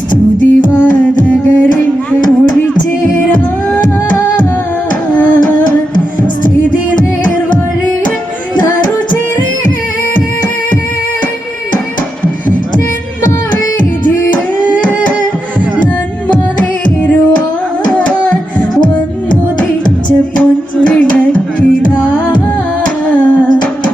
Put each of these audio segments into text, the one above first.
സ്തുതിവാദകരെ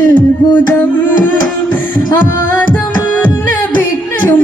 ജഗതത്ഭുതം ആദം ലഭിക്കും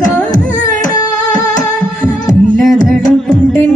കാണാൻ ഉള്ളതടം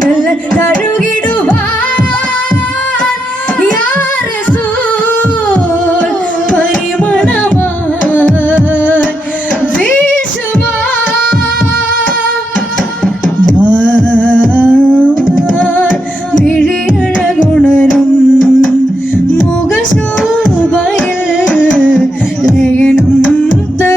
നല്ല തഴുകിടുവാൻ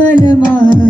സഫലമായി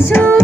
so